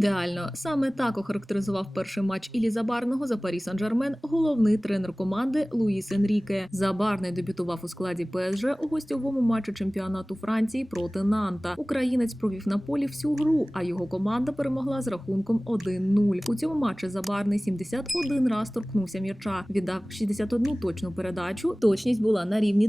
Ідеально саме так охарактеризував перший матч Ілі Забарного за Парі Сан-Жермен головний тренер команди Луїс Енріке. Забарний дебютував у складі ПСЖ у гостьовому матчі чемпіонату Франції проти Нанта. Українець провів на полі всю гру, а його команда перемогла з рахунком 1-0. У цьому матчі Забарний 71 раз торкнувся м'яча, віддав 61 точну передачу. Точність була на рівні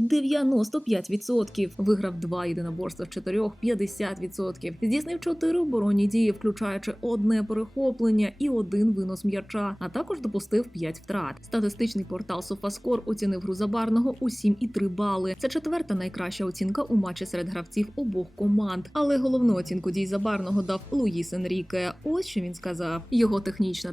95%. Виграв два єдиноборства з чотирьох 50%. Здійснив чотири оборонні дії, включаючи одне перехоплення і один винос м'яча, а також допустив 5 втрат. Статистичний портал Софаскор оцінив гру Забарного у 7,3 бали. Це четверта найкраща оцінка у матчі серед гравців обох команд. Але головну оцінку дій Забарного дав Луїс Енріке. Ось що він сказав: його технічна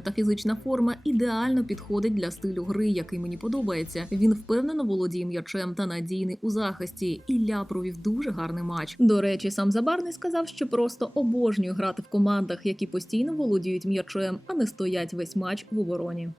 та фізична форма ідеально підходить для стилю гри, який мені подобається. Він впевнено володіє м'ячем та надійний у захисті. Ілля провів дуже гарний матч. До речі, сам Забарний сказав, що просто обожнює грати в командах, які постійно володіють м'ячем, а не стоять весь матч в обороні.